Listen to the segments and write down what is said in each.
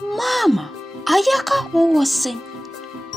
Мама, а яка осень?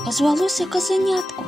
Озвалося козенятко.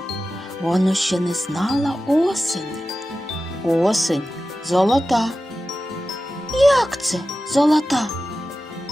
Воно ще не знала осені. Осень золота. Як це золота?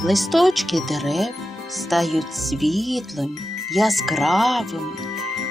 Листочки дерев стають світлими, яскравими,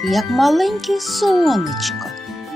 як маленьке сонечко,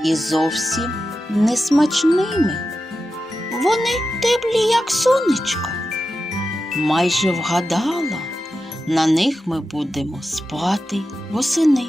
і зовсім несмачними. Вони теплі, як сонечко. Майже вгадала, на них ми будемо спати восени.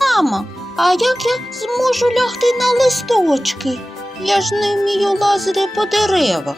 Мама, а як я зможу лягти на листочки? Я ж не вмію лазити по деревах.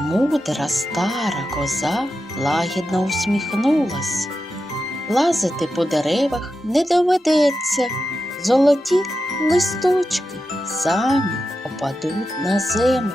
Мудра стара коза лагідно усміхнулась. Лазити по деревах не доведеться. Золоті листочки самі опадуть на землю.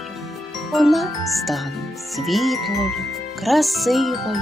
Вона стане світлою, красивою,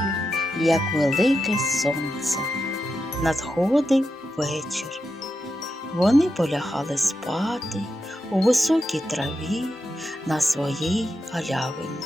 як велике сонце. Надходив вечір. Вони полягали спати у високій траві на своїй галявині.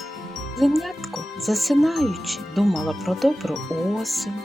Зенятко, засинаючи, думала про добру осень,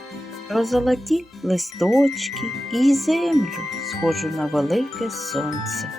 про золоті листочки і землю, схожу на велике сонце.